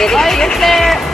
Why is there